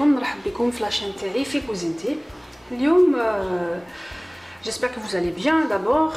عليكم نرحب بكم في la chaîne تاعي في كوزينتي اليوم j'espère que vous allez bien d'abord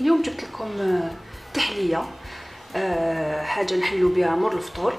اليوم جبت لكم آه، تحلية آه، حاجة نحلو بها مور الفطور.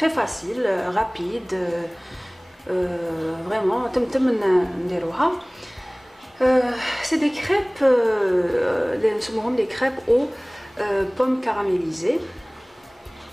très facile rapide vraiment تمتم نديروها. c'est des crêpes اللي نسموهم les crêpes aux pommes caramélisées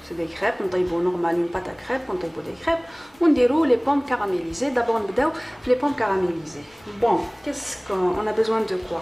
c'est des crêpes نطيبو normal une pâte crêpe نطيبو des crêpes ونديرو les pommes caramélisées d'abord نبداو في les pommes caramélisées bon qu'est-ce qu'on a besoin de quoi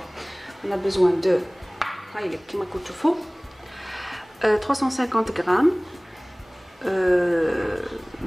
on a besoin de هاي لك كيما كنتو تشوفوا 350 غرام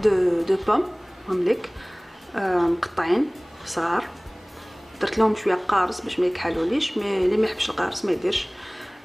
de de pommes هم لك مقطعين صغار درت لهم شوية قارص باش ما يكحلوليش mais اللي ما يحبش القارص ما يديرش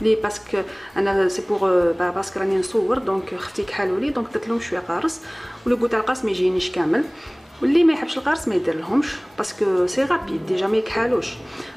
لي parce que أنا c'est pour parce que راني نصور donc خفت يكحالوا لي donc درت لهم شوية قارص ولو تاع القارص ما يجينيش كامل. واللي ما يحبش القارص ما يدير لهمش parce que c'est rapide déjà ما يكحالوش.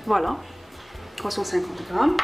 voilà 350 غرام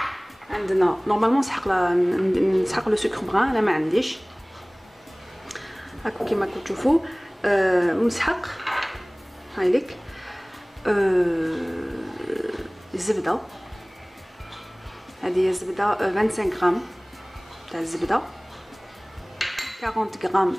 عندنا normalement نسحق نسحق le sucre brun أنا ما عنديش. هاكو كيما راكم تشوفوا أه ونسحق. هاي لك أه الزبده هذه هي الزبده 25 غرام تاع الزبدة 40 غرام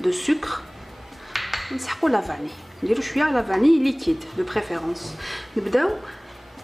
de sucre نسحقوا la vanille نديرو شوية la vanille liquide de préférence نبداو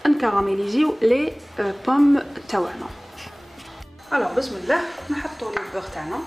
نكاراميليزيو les pommes تاعنا alors بسم الله نحطوا ال beurre تاعنا.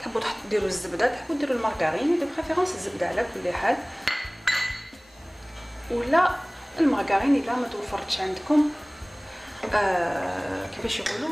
تحبوا ديروا الزبدة تحبوا ديروا المارغرين de préférence الزبدة على كل حال. ولا المارغرين إلا ما توفرتش عندكم. آه كيفاش يقولوا؟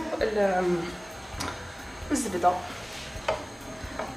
الزبدة.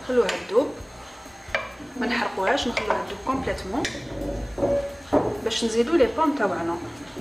خلوها تذوب ما نحرقوهاش نخلوها تذوب complètement باش نزيدو les pommes تاعنا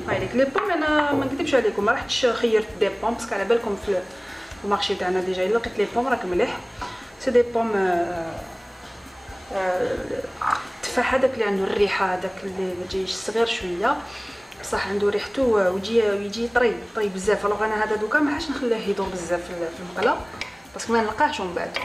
هاي ليك les pommes أنا ما نكذبش عليكم ما رحتش خيرت des pommes parce que على بالكم في ال marché تاعنا déjà. إلا لقيت les pommes راك مليح. c'est des pommes آه آه التفاح هذاك اللي عنده الريحة هذاك اللي ما جايش صغير شوية. بصح عنده ريحته ويجي ويجي طري طري بزاف. alors أنا هذا دوكا ما حاش نخليه يدور بزاف في المقلة parce que ما نلقاهش من بعد.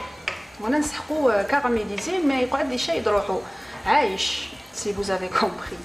وأنا نسحقو caramélisé ما يقعد لي شيء روحو عايش si vous avez compris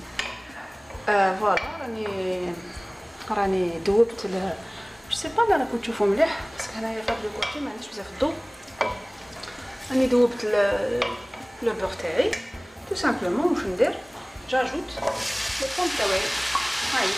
آه voilà راني راني ذوبت ل je sais pas لا راكم تشوفوا مليح parce que هنايا فهاد le côté ما عنديش بزاف الضوء. راني ذوبت le beurre تاعي tout simplement واش ندير j'ajoute les pommes تاعي هاي.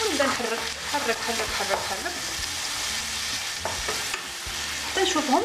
ونبدا نحرك. حرك حرك حرك حرك. حتى نشوفهم.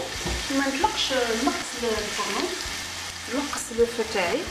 ما نطلقش نقص الفرن نقص ال feu تاعي.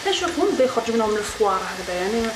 حتى نشوفهم. بدا يخرج منهم الفوار هكذا. يعني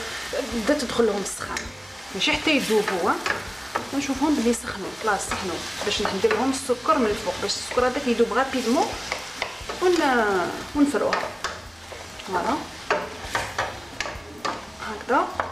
بدأ تدخل لهم السخان. ماشي حتى يذوبوا نشوفهم بلي سخنوا. خلاص سخنوا. باش ندير لهم السكر من الفوق. باش السكر هذاك يذوب rapidement ون ونفروها voilà. هكذا.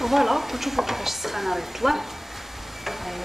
voilà وتشوفوا كيفاش السخانة راه يطلع.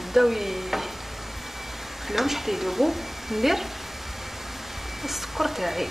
نبداو نخليهمش حتى يذوبوا. ندير السكر تاعي.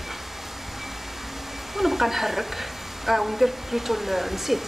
ونبقى نحرك. آه وندير plutôt نسيت.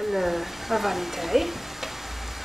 ال vanille تاعي.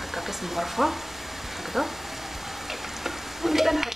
هكا قسم غرفة. هكذا. ونبدأ نحرك.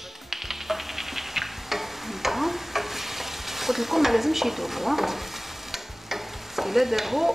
قلت لكم ما لازمش يذوبوا إلا دابو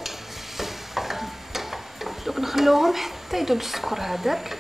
نخلوهم حتى يذوب السكر هذاك.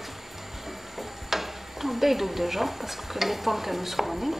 بدا يذوب déjà parce que les pommes كانوا سخونين.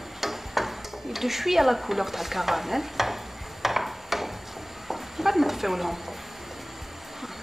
يدو شوية la couleur تاع الكراميل. بعد نطفيو لهم.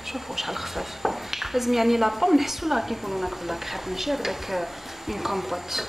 شوفوا شحال خفاف. لازم يعني la pomme نحسوا لها كي نكونوا ناكلوا la crêpe ماشي هكذاك une compote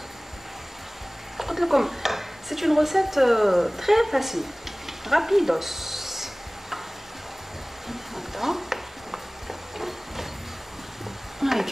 قلت لكم C'est une recette euh, très facile,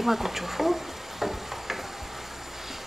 هاي كيما راكم تشوفوا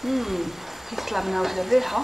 امم يطلع لنا واحد الريحه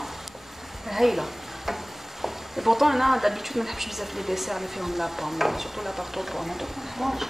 هايله et pourtant أنا d'habitude ما نحبش بزاف les desserts اللي فيهم la pomme surtout la tarte aux pommes هذوك ما نحبهمش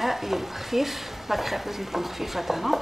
هائل خفيف la crêpe لازم تكون خفيفه تاعنا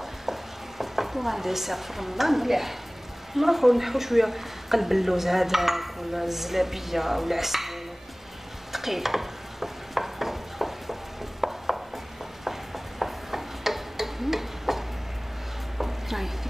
و un dessert في رمضان مليح نروحو نحكو شوية قلب اللوز هذاك ولا الزلابيه ولا العسل ثقيل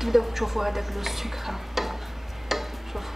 هاي تبداو تشوفوا هذاك le sucre شوفوا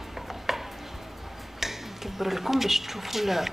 نكبر لكم باش تشوفوا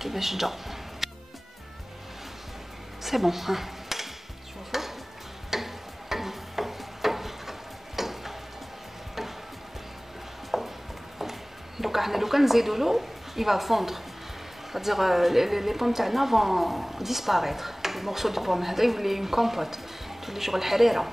كيفاش جا c'est bon ها شوفوا دوكا حنا لو كان نزيدو له il va fondre. C'est-à-dire les, les pommes تاعنا vont disparaître. Les morceaux de pomme هذا يولي une compote. تولي شغل حريره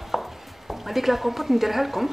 هذيك la compote نديرها لكم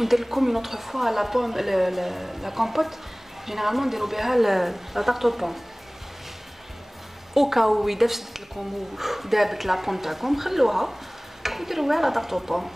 ندير لكم une autre fois la pomme la compote généralement نديرو بها la tarte aux pommes au cas où اذا لكم وذابت la pomme تاعكم خلوها وديروا بها la tarte aux pommes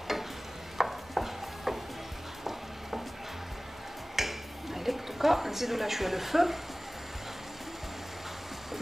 هذيك دوكا نزيدو لها شوية le feu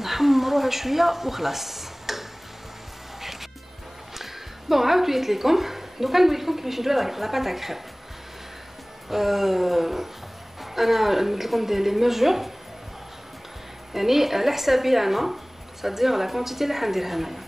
نحمروها شوية وخلاص bon عاودت وليت لكم دوكا نوريكم كيفاش نديرو la pâte à crêpes أه أنا نمد لكم des les mesures يعني على حسابي أنا c'est-à-dire la quantité اللي حنديرها انايا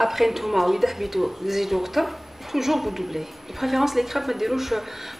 ابخي نتوما واذا حبيتو تزيدو كتر toujours vous doublez de préférence les crêpes ما ديروش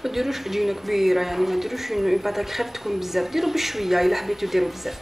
ما ديروش عجينه كبيره يعني ما ديروش une pâte à crêpes تكون بزاف ديرو بشويه الا حبيتو ديرو بزاف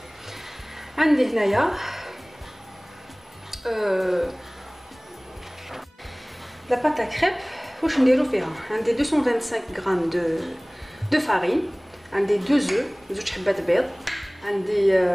عندي هنايا أه la pâte à crêpes واش نديرو فيها عندي 225 grammes de de farine عندي deux œufs زوج حبات بيض عندي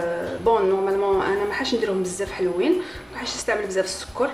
bon normalement أنا ما حاش نديرهم بزاف حلوين ما حاش نستعمل بزاف السكر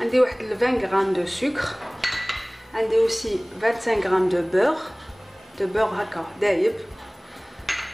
عندي واحد 20 grammes de سكر عندي aussi 25 grammes de beurre de beurre هكا دايب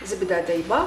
زبده دايبه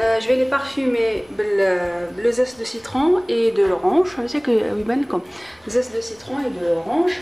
Euh, je vais les parfumer le zeste de citron et de l'orange. Je sais que oui, ben comme zeste de citron et de l'orange.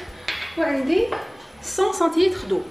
وعندي 100 centilitres d'eau.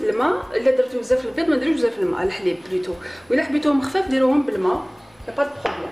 الماء الا درتو بزاف في البيض ما ديروش بزاف الماء الحليب plutôt ولا حبيتوهم خفاف ديروهم بالماء y a pas problème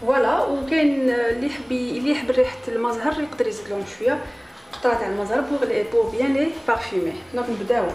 voilà وكاين اللي يحب اللي يحب ريحه المزهر يقدر يزيد لهم شوية قطره تاع المزهر pour pour bien les parfumer donc نبداو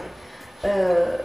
آه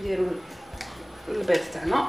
نديرو البيض تاعنا.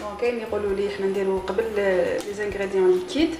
donc كاين يقولوا لي حنا نديرو قبل les ingrédients liquides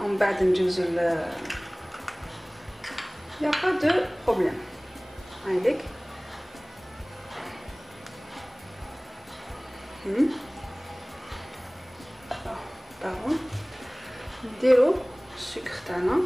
ومن بعد نجوزو il y a pas de problème هايليك باغون نديرو السكر تاعنا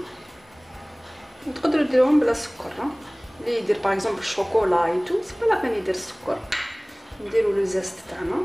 وتقدروا ديروهم بلا سكر اللي يدير par exemple ال chocolat et tout c'est pas la peine يدير السكر نديرو le zeste تاعنا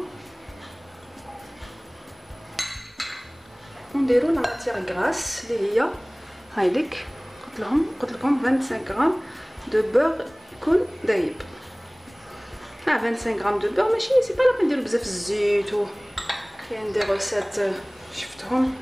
ونديرو la matière grasse اللي هي هايديك قلت لهم قلت لكم 25 grammes de beurre يكون دايب آه 25 grammes de beurre ماشي c'est pas la peine نديرو بزاف الزيت و كاين des recettes شفتهم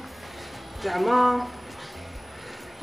زعما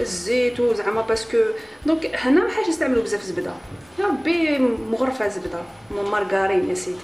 الزيت وزعما parce que donc هنا حاجة نستعملوا بزاف زبدة. يا ربي مغرفة زبدة. مارغارين يا سيدي.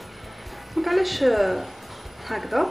donc علاش هكذا؟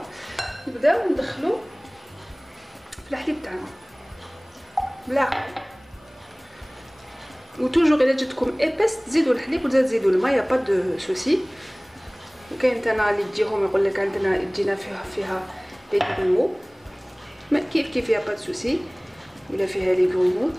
نبداو ندخلو في الحليب تاعنا. بالعقل و toujours إلا جاتكم épaisse تزيدوا الحليب ولا تزيدوا الماء y a pas de souci وكاين تانا اللي تجيهم يقول لك عندنا تجينا فيها فيها لي ما كيف كيف يا با دو سوسي ولا فيها لي غومو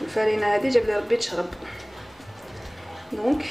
الفرينة هذه جاب لي ربي تشرب. دونك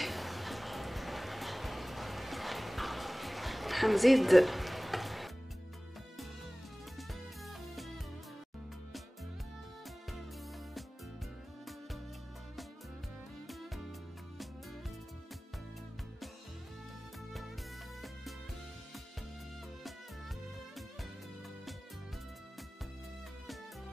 حنزيد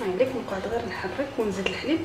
هايليك نقعد غير نحرك ونزيد الحليب.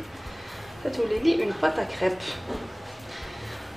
تولي لي une pâte à crêpes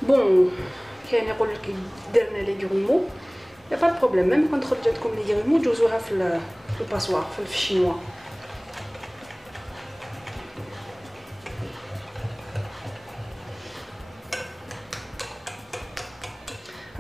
bon كاين يقول لك درنا les grumeaux y a pas problème même quand تخرج جاتكم les grumeaux جوزوها في ال passoire في ال chinois.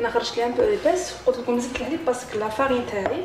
أنا خرجت لي un peu épaisse قلت لكم زدت الحليب parce que la farine تاعي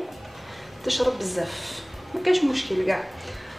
تشرب بزاف. ما كاينش مشكل كاع.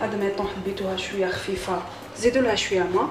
هذا ما يطون حبيتوها شوية خفيفة. زيدوا لها شوية ماء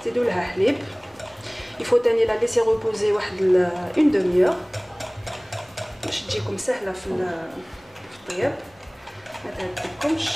تزيدوا لها حليب il faut تاني la laisser reposer واحد une demi-heure باش تجيكم سهلة في الطياب. ما تعذبكمش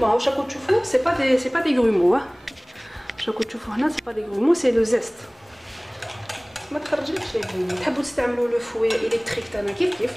bon واش راكم تشوفوا c'est pas des c'est pas des grumeaux واش تشوفوا هنا c'est pas des grumeaux c'est le zeste ما تخرجلكش les grumeaux تحبوا تستعملوا le fouet électrique تاعنا كيف كيف؟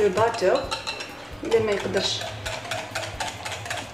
لو باتور إلا ما يقدرش.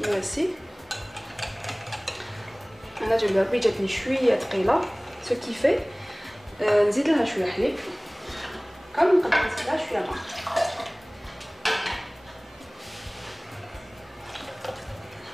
يواسي أنا جايبه ربي جاتني شوية ثقيله سو كي في نزيد لها شوية حليب كم نقدر نزيد لها شوية ماء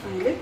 هايلك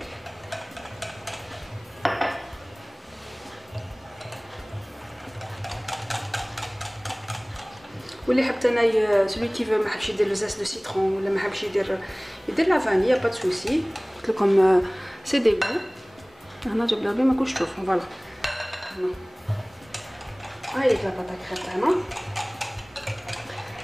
واللي حبت أنا celui qui ما حبش يدير le zeste de citron ولا ما حبش يدير يدير la vanille pas souci قلت لكم c'est des goûts هنا جاب لي ما كنتش تشوفوا voilà هاي la pâte à crêpes تاعنا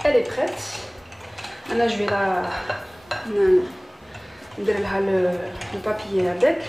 elle est prête أنا je la ندير لها le papier هذاك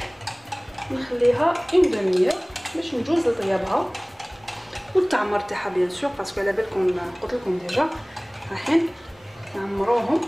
نخليها une demi-heure باش نجوز لطيابها والتعمر تاعها bien sûr parce que على بالكم قلت لكم déjà رايحين نعمروهم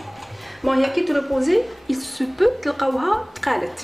bon هي كي ت reposer ça se peut تلقاوها تقالت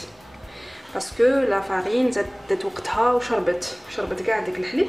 parce que la farine زادت وقتها وشربت شربت كاع ديك الحليب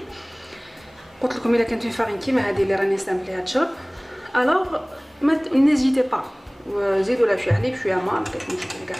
قلت لكم الا كانت farine كيما هذه اللي راني نستعمل تشرب alors mais n'hésitez pas زيدوا لها شوية حليب شوية ماء ما كاش مشكل كاع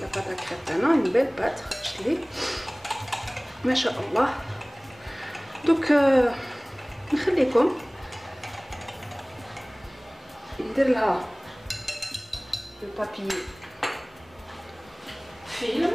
la pâte à crêpes تاعنا une belle pâte خرجت ما شاء الله دوك نخليكم ندير لها ال papier film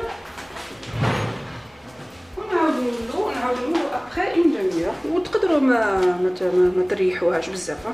ونعاودو نولو نعاودو نولو après une demi-heure وتقدروا ما ما, ما تريحوهاش بزاف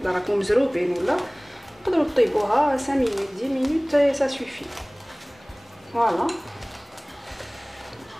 اذا راكم مزروبين ولا تقدروا طيبوها 5 minutes 10 minutes ça suffit voilà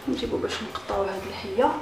نجيبو باش نقطعو هاد الحيه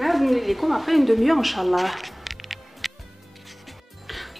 نعاود لكم après on ان شاء الله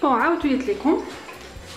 bon عاود وليت لكم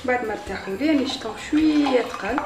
بعد ما ارتاحوا لي راني شطهم شوية ثقال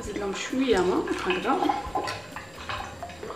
نزيد لهم شوية ماء هكذا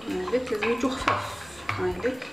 هايلك لازم يجوا خفاف هايلك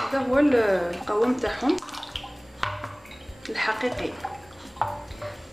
هذا هو القوام تاعهم الحقيقي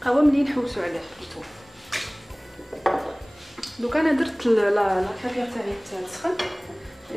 قوام اللي نحوسوا عليه plutôt دوك أنا درت la la تاعي تسخن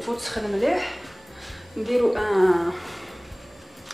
يفو تسخن مليح. نديرو ان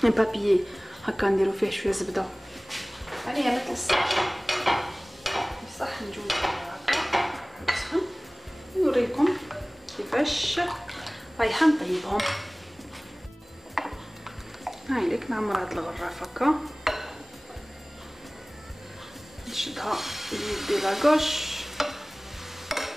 ان بابيي هكا نديرو فيه شوية زبدة. هي مثل الصح بصح نجوز هكا تسخن نوريكم كيفاش رايحة نطيبهم. هاي لك نعمر هاد الغراف هكا. نشدها بيدي لاكوش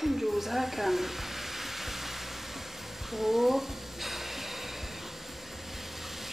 نجوزها كامل. hop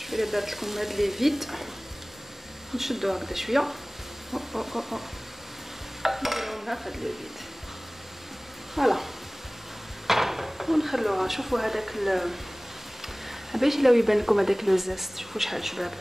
شوية درت لكم هاد les vides نشدو هكذا شوية ou ou ou ou نديروها في هاد les vides voilà ونخلوها شوفوا هذاك ال باش لو يبان لكم هذاك le zeste شوفوا شحال شباب.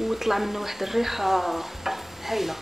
وطلع منه واحد الريحة هايلة.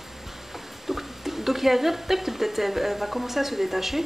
دوك دوك هي غير طيب تبدأ va commencer se détacher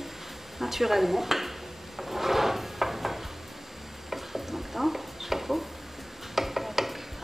naturellement هكذا شوفوا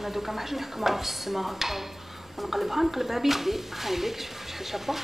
أنا دوكا ما حاجة نحكمها في السما هكا. ونقلبها نقلبها بيدي. هاي ليك شوفوا شحال شابة.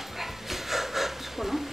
شكون؟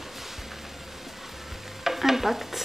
intacte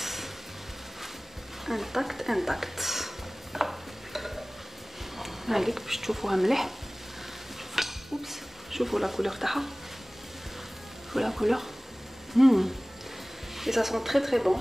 intacte intacte هاي ليك باش تشوفوها مليح. oups. شوفوا la couleur تاعها. شوفوا لا كولور امم et ça sent très très bon.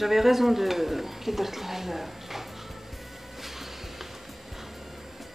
j'avais raison de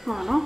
voilà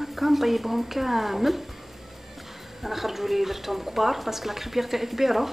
هكا نطيبهم كامل. أنا خرجوا لي درتهم كبار parce que la crêpière تاعي كبيرة.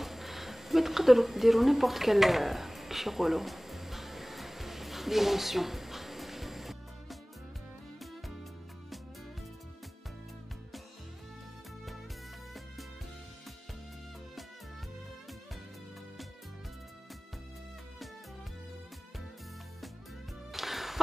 mais تقدروا ديروا n'importe quelle كيش يقولوا؟ dimension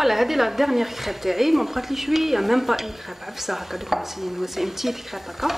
voilà هذه la dernière crêpe تاعي ما بقات لي شوية même pas une crêpe عفسه هكا donc نسيين c'est une petite crêpe هكا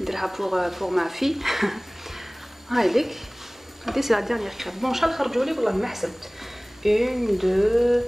نديرها pour pour ma fille هاي ليك هذه c'est la dernière crêpe bon شحال خرجوا لي والله ما حسبت 1 2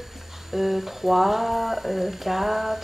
3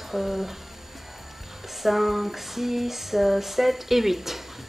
4 5 6 7 et 8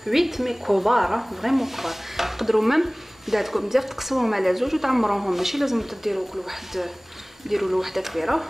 8 mais كبار vraiment كبار تقدروا même داتكم دير تقسموهم على زوج وتعمروهم ماشي لازم تديروا كل واحد ديروا له وحدة كبيرة.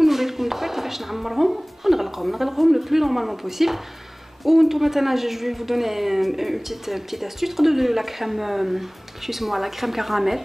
ونوري لكم دابا كيفاش نعمرهم ونغلقهم. نغلقهم le plus normalement possible وأنتم مثلا je vais vous donner une petite petite astuce تقدروا ديروا la crème شو يسموها la crème caramel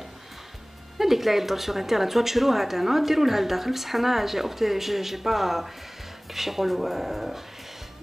هذيك لا يدور sur internet soit تشروها تانا ديروا لها لداخل. بصح أنا j'ai opté j'ai, j'ai pas كيفاش يقولوا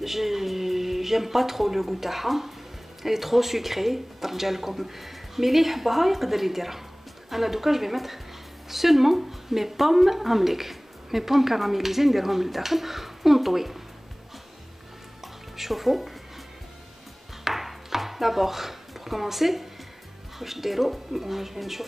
j'ai j'aime pas trop le goût تاعها هي trop sucrée ترجع لكم mais اللي يحبها يقدر يديرها. أنا دوكا je mettrai seulement mes pommes هامليك mes pommes caramélisées نديرهم لداخل ونطوي شوفوا d'abord pour commencer واش ديروا bon je نشوف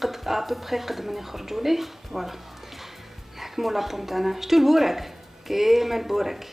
قد à peu près قد من يخرجوا لي voilà نحكموا la pomme تاعنا شتو البوراك كيما البوراك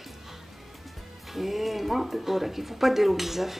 كيما البوراك يفو با ديروا بزاف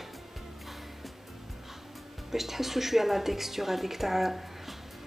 باش تحسوا شوية la texture هذيك تاع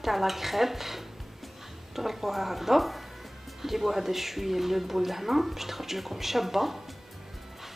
تاع la crêpe. تغلقوها هكذا. تجيبوا هذا شوية le bout لهنا باش تخرج لكم شابة.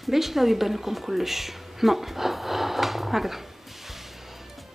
باش لا يبان لكم كلش. non هكذا.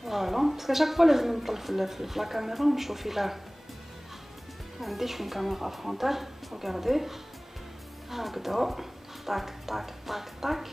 voilà. parce que chaque fois لازم نطل في, la caméra ونشوف الا عنديش فين caméra frontale regardez هكذا. tac tac tac tac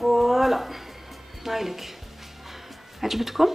voilà هايلك عجبتكم؟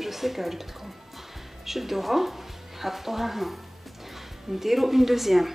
je sais عجبتكم. شدوها حطوها هنا. نديرو une deuxième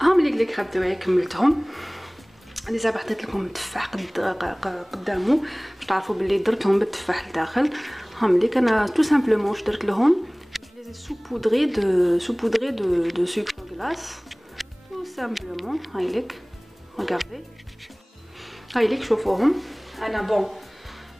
هاهم les crêpes تاعي كملتهم أنا دابا حطيت لكم التفاح قد قدامو. باش تعرفوا بلي درتهم بالتفاح لداخل. هاهم ليك أنا tout simplement واش درت لهم؟ les saupoudrer de saupoudrer de de sucre glace tout simplement هاي ليك regardez هاي ليك شوفوهم أنا bon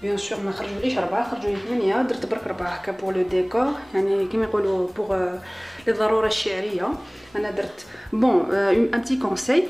bien sûr ما خرجوليش ربعه خرجوا لي ثمانيه درت برك ربعة هكا pour le décor يعني كيما يقولوا pour للضروره الشعرية. أنا درت bon un petit conseil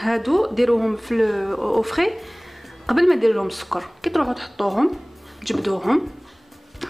هادو ديروهم في au frais قبل ما دير لهم السكر كي تروحوا تحطوهم تجبدوهم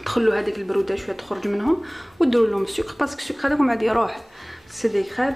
تخلوا هذيك البرودة شوية تخرج منهم وديروا لهم السكر. parce que السكر هذاك عاد يروح. c'est des crêpes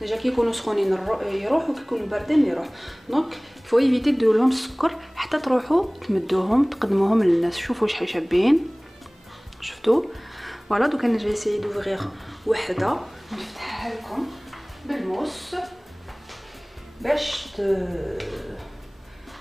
déjà كي يكونوا سخونين يروح وكي يكونوا باردين يروح donc faut éviter ديروا لهم السكر حتى تروحوا تمدوهم تقدموهم للناس. شوفوا شحال شابين. شفتوا voilà دوك أنا j'ai essayé d'ouvrir وحدة. نفتحها لكم بالموس. باش ت...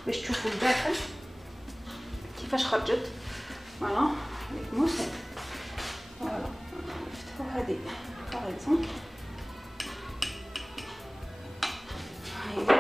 باش تشوفوا الداخل كيفاش خرجت voilà الموس voilà نفتحوا هذه par exemple هاي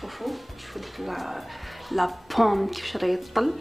شوفوا شوفوا ديك la la pomme كيفاش راه يطل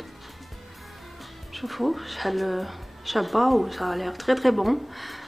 شوفوا شحال شابه و ça a l'air très très bon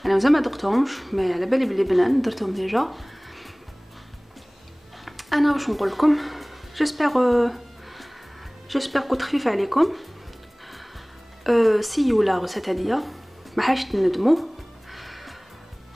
أنا مازال ما دقتهمش مي على بالي بلي بنان درتهم déjà أنا واش نقول لكم j'espère j'espère كنت خفيف عليكم أه essayez la recette هاديه ما حاش تندموا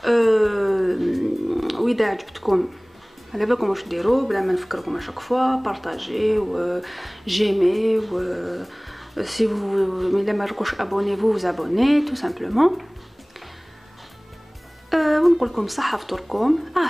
أه واذا عجبتكم على بالكم واش ديروا بلا ما نفكركم à chaque fois partagez و j'aimez و si vous mais la abonnez-vous vous abonnez tout simplement. ونقول لكم صحه فطوركم آه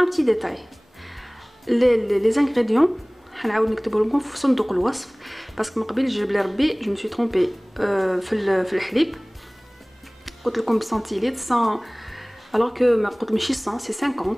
un petit détail les ingrédients حنعاود نكتبوا لكم في صندوق الوصف. parce que من قبل جاب لي ربي je me suis trompée في في الحليب. قلت لكم سنتيليت 100 الوغ كو ما قلت ماشي 100 سي 50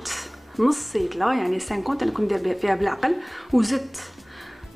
نص سيتلا يعني 50 أنا كنت ندير فيها بالعقل وزدت.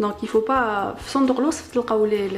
دونك يفو با في صندوق الوصف تلقاو لي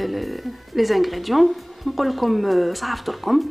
لي زانغريديون نقول لكم صحه فطوركم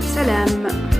سلام.